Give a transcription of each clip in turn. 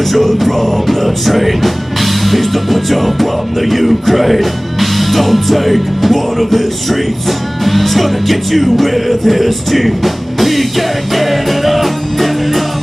is your problem train. He's the Putin from the Ukraine. Don't take one of his treats. He's gonna get you with his teeth. He can't get enough. Get enough.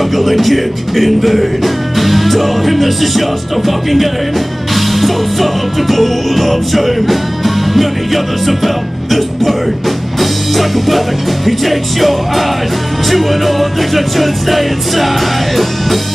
Struggle and kick in vain Tell him this is just a fucking game. So full of shame. Many others have felt this pain. Psychopathic, he takes your eyes. Chewing on things that should stay inside.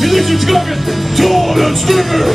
He leaves you scarred, torn and screaming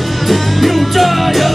You die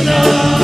enough.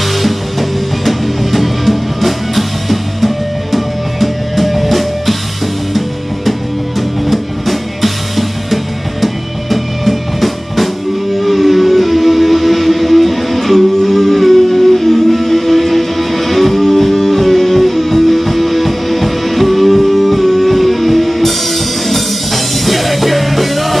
can't get it on.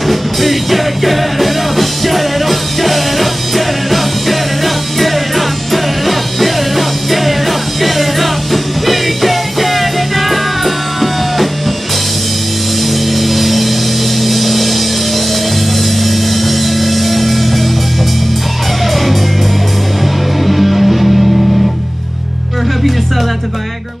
hoping to sell that to Viagra.